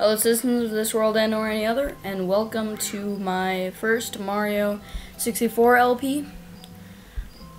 Hello citizens of this world and or any other, and welcome to my first Mario 64 LP.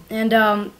And um,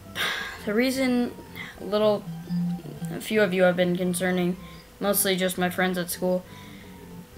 the reason a little, a few of you have been concerning, mostly just my friends at school,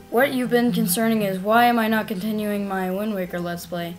what you've been concerning is why am I not continuing my Wind Waker Let's Play?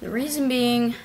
The reason being,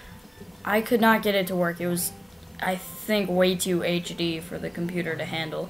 I could not get it to work. It was, I think, way too HD for the computer to handle.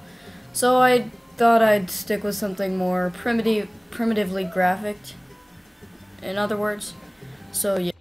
So I thought I'd stick with something more primitive, primitively graphic. In other words, so yeah.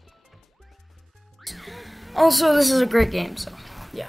Also, this is a great game, so yeah.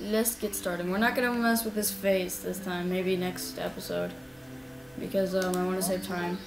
Let's get started. We're not gonna mess with this face this time. Maybe next episode, because um, I want to save time.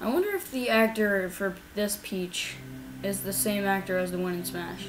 I wonder if the actor for this Peach is the same actor as the one in Smash.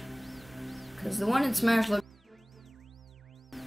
Because the one in Smash looked...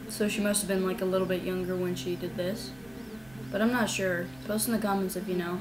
So she must have been like a little bit younger when she did this. But I'm not sure. Post in the comments if you know.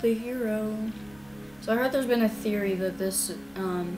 The hero. So I heard there's been a theory that this um,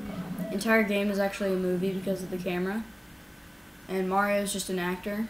entire game is actually a movie because of the camera. And Mario is just an actor.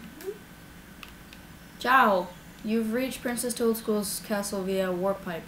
Ciao! You've reached Princess Toadstool's castle via warp pipe.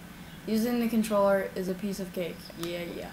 Using the controller is a piece of cake. Yeah, yeah.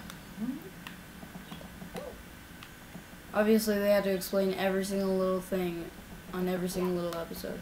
Obviously, they had to explain every single little thing on every single little episode.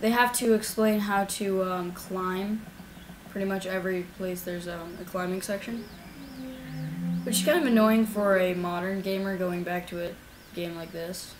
They have to explain how to um, climb pretty much every place there's um, a climbing section. Which is kind of annoying for a modern gamer going back to a game like this.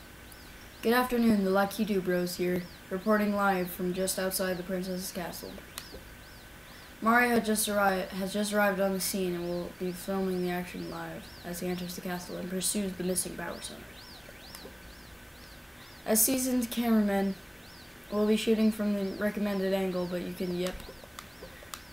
Good afternoon, the Lakitu Bros here, reporting live from just outside the Princess's Castle. Mario has just, arrived, has just arrived on the scene and will be filming the action live as he enters the castle and pursues the missing Power Center. As seasoned cameramen, we'll be shooting from the recommended angle, but you can, yep,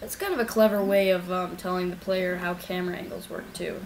it's kind of a clever way of um, telling the player how camera angles work too.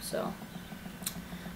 So,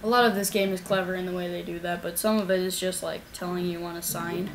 a lot of this game is clever in the way they do that, but some of it is just like telling you on a sign.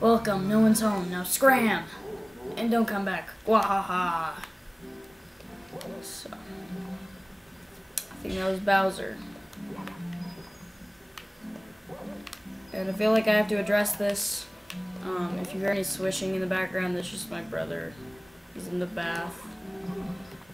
Welcome, no one's home. Now scram! And don't come back. Wahaha! So, I think that was Bowser. And I feel like I have to address this. Um, if you hear any swishing in the background, that's just my brother. He's in the bath.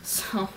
So,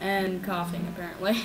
and coughing apparently.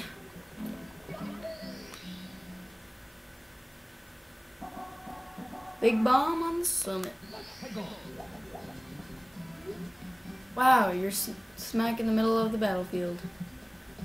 Big Bob-omb on the summit. Wow, you're smack in the middle of the battlefield.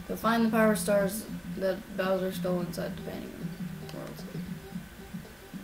You'll find the power stars that Bowser stole inside the painting.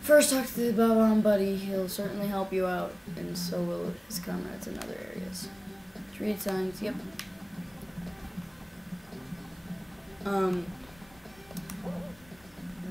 First, talk to the Bob-omb buddy. He'll certainly help you out, and so will his comrades in other areas. Read signs. Yep. Um,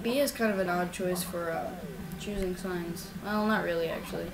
B is kind of an odd choice for uh, choosing signs. Well, not really, actually.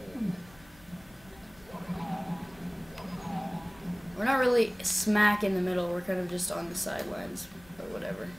We're not really smack in the middle. We're kind of just on the sidelines, or whatever.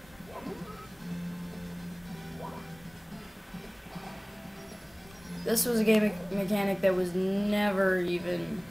This was a game me mechanic that was never even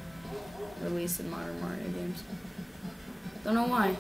released in modern Mario games. Don't know why.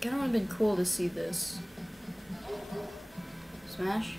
Kind of would have been cool to see this. Smash?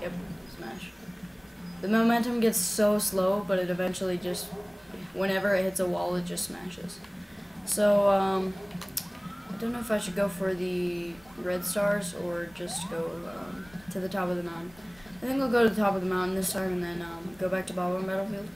Yep, smash. The momentum gets so slow, but it eventually just, whenever it hits a wall, it just smashes. So, um, I don't know if I should go for the red stars or just go um, to the top of the mountain. I think we'll go to the top of the mountain this time and then um, go back to Bob-omb Battlefield.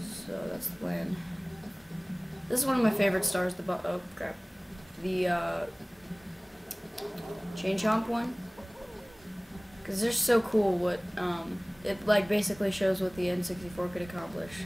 So that's the plan. This is one of my favorite stars, the oh crap. The uh, Chain Chomp one. Cause they're so cool what um, it like basically shows what the N64 could accomplish.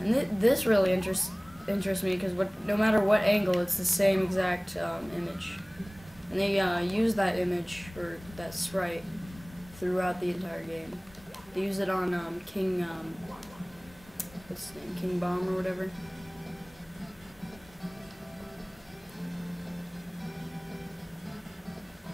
And th this really interests interests me because what no matter what angle, it's the same exact um, image. And they uh, use that image or that sprite throughout the entire game. They use it on um, King, um, what's his name, King Bomb or whatever.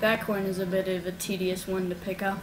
That coin is a bit of a tedious one to pick up.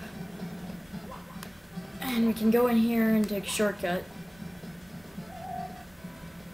And we can go in here and take a shortcut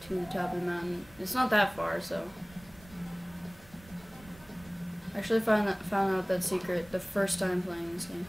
to the top of the mountain. It's not that far, so. Actually found found out that secret the first time playing this game.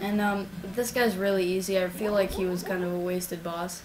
And um, this guy's really easy. I feel like he was kind of a wasted boss.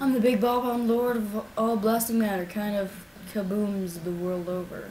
I'm the big Bob-omb lord of all blasting matter, kind of kabooms the world over.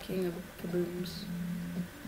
King of kabooms.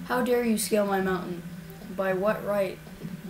How dare you scale my mountain? By what right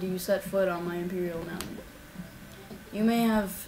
do you set foot on my imperial mountain? You may have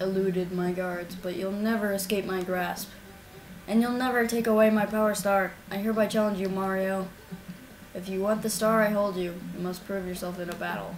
eluded my guards, but you'll never escape my grasp. And you'll never take away my power star. I hereby challenge you, Mario. If you want the star I hold you, you must prove yourself in a battle.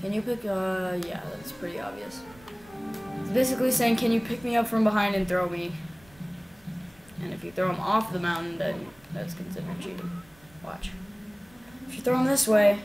Can you pick, uh, yeah, that's pretty obvious. It's basically saying, can you pick me up from behind and throw me? And if you throw him off the mountain, then that's considered cheating. Watch. If you throw him this way,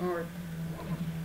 or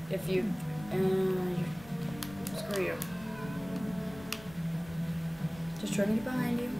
if you, uh, screw you. Just trying to get behind you.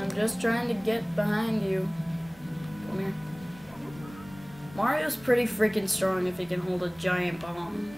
I'm just trying to get behind you. Come here. Mario's pretty freaking strong if he can hold a giant bomb.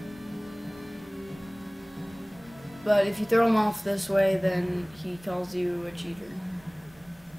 But if you throw him off this way, then he calls you a cheater.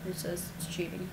He says it's cheating.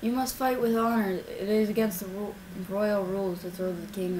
You must fight with honor. It is against the ro royal rules to throw the king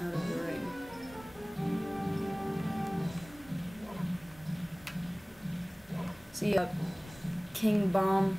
out of the ring. See, uh, King Bomb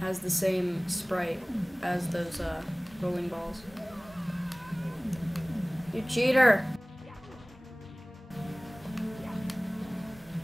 has the same sprite as those uh, rolling balls. You cheater!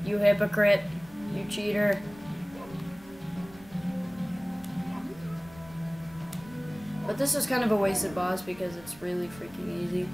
You hypocrite! You cheater! But this is kind of a wasted boss because it's really freaking easy.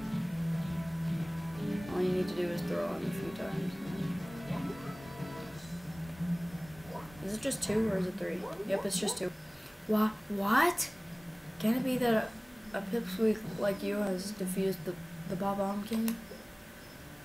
All you need to do is throw on a few times. Is it just two or is it three? Yep, it's just two. What? What? Can it be that a, a pipsqueak like you has defused the, the Bob-omb King?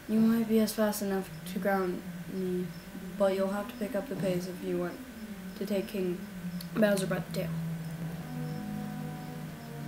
You might be as fast enough to ground me, but you'll have to pick up the pace if you want to take King Bowser by the tail.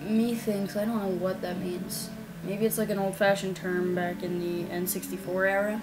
Methinks, I don't know what that means. Maybe it's like an old-fashioned term back in the N64 era.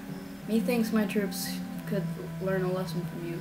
Methinks my troops could learn a lesson from you.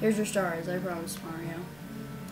Here's your stars, I promise, Mario.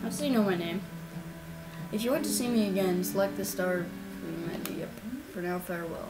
How does you know my name? If you want to see me again, select the star. For now, farewell.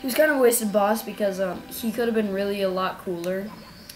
He was kind of wasted boss because um, he could have been really a lot cooler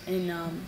in um,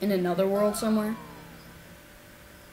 in another world somewhere.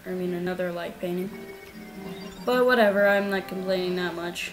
I mean, another like painting. But whatever, I'm not complaining that much.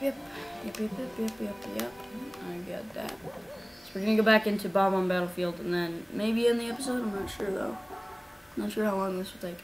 Yep, yep, yep, yep. Yep, yep. I get that. So we're gonna go back into Bob-omb Battlefield and then maybe in the episode, I'm not sure though. Not sure how long this will take.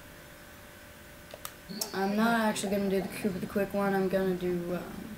I'm not actually gonna do the Koopa the Quick one, I'm gonna do um,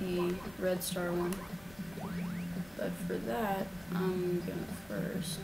the Red Star one. But for that, I'm gonna first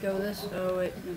go this. Oh wait, no.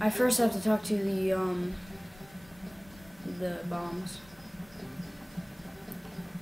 I first have to talk to the um the bombs.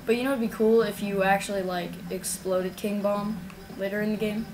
But you know it'd be cool if you actually like exploded King Bomb later in the game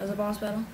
as a boss battle.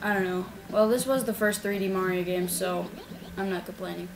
I don't know. Well, this was the first 3D Mario game, so I'm not complaining.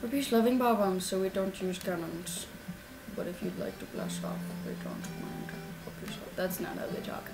We're peace loving bombs, so we don't use cannons. But if you'd like to blast off, we don't mind. That's not how they talk.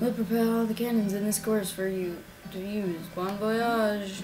We'll prepare all the cannons in this course for you to use. Bon voyage!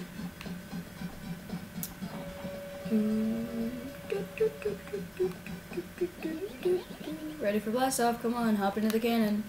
Ready for blast off? Come on, hop into the cannon.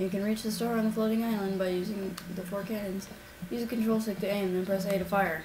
You can reach the star on the floating island by using the four cannons. Use the control stick to aim, then press A to fire.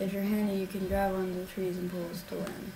If you're handy, you can grab onto the trees and poles to land.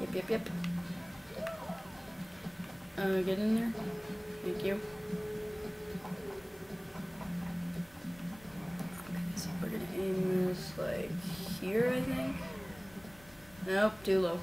Yep, yep, yep. Uh, get in there. Thank you. like here, I think. Nope, too low.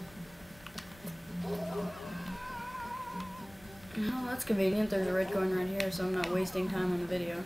Well, that's convenient. There's a red coin right here, so I'm not wasting time on the video.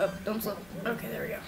Oh, don't slip. Okay, there we go.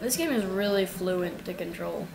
This game is really fluent to control.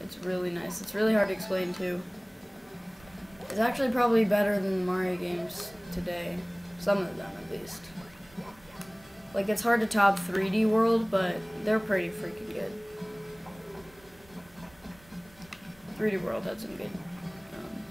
It's really nice. It's really hard to explain, too. It's actually probably better than the Mario games today. Some of them, at least. Like, it's hard to top 3D World, but they're pretty freaking good. 3D World had some good. Um,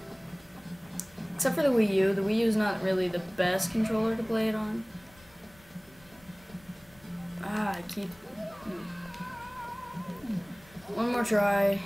except for the Wii U. The Wii U is not really the best controller to play it on. Ah, I keep... Hmm. One more try.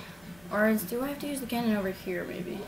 Or do I have to use the cannon over here, maybe?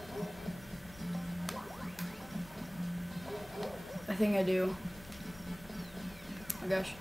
Think I do. Oh gosh.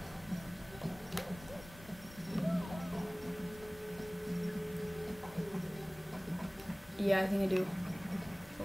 Yeah, I think I do.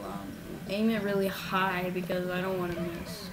Um, aim it really high because I don't want to miss.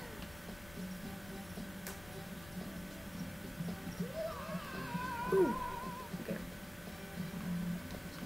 Okay.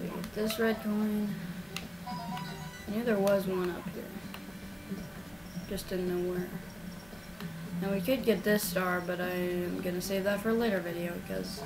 Get this red coin. I knew there was one up here. Just didn't know where. Now we could get this star, but I'm gonna save that for a later video because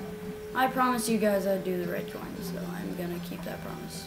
I promised you guys I'd do the red coins, so I'm gonna keep that promise.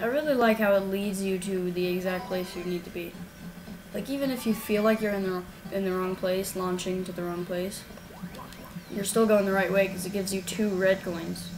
I really like how it leads you to the exact place you need to be. Like even if you feel like you're in the in the wrong place, launching to the wrong place, you're still going the right way because it gives you two red coins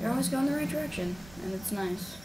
you're always going the right direction, and it's nice.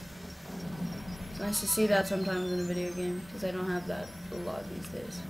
It's nice to see that sometimes in a video game, because I don't have that a lot these days.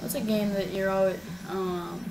What's a game that you're always, um,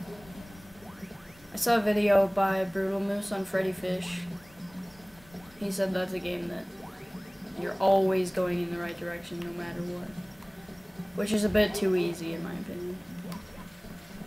I saw a video by Brutalmoose on Freddi Fish. He said that's a game that you're always going in the right direction no matter what. Which is a bit too easy in my opinion.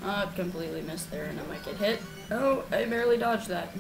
Oh, completely missed there and I might get hit. Oh, I barely dodged that.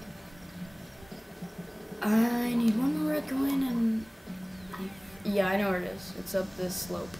I need one more red coin and... Yeah, I know where it is. It's up this slope.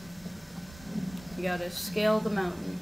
You gotta scale the mountain.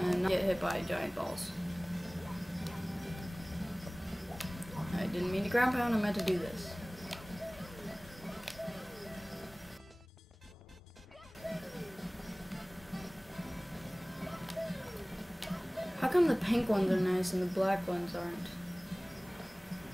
And not get hit by giant balls. I didn't mean to ground pound, I meant to do this. Pink ones are nice and the black ones aren't?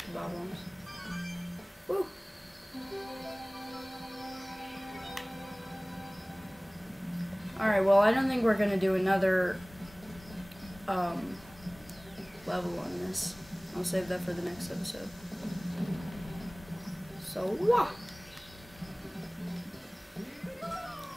The bob ones. Woo! Alright, well I don't think we're gonna do another um, level on this. I'll save that for the next episode. So, wah!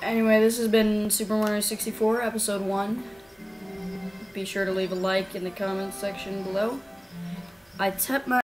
Anyway, this has been Super Mario 64, Episode 1. Be sure to leave a like in the comments section below. I tip my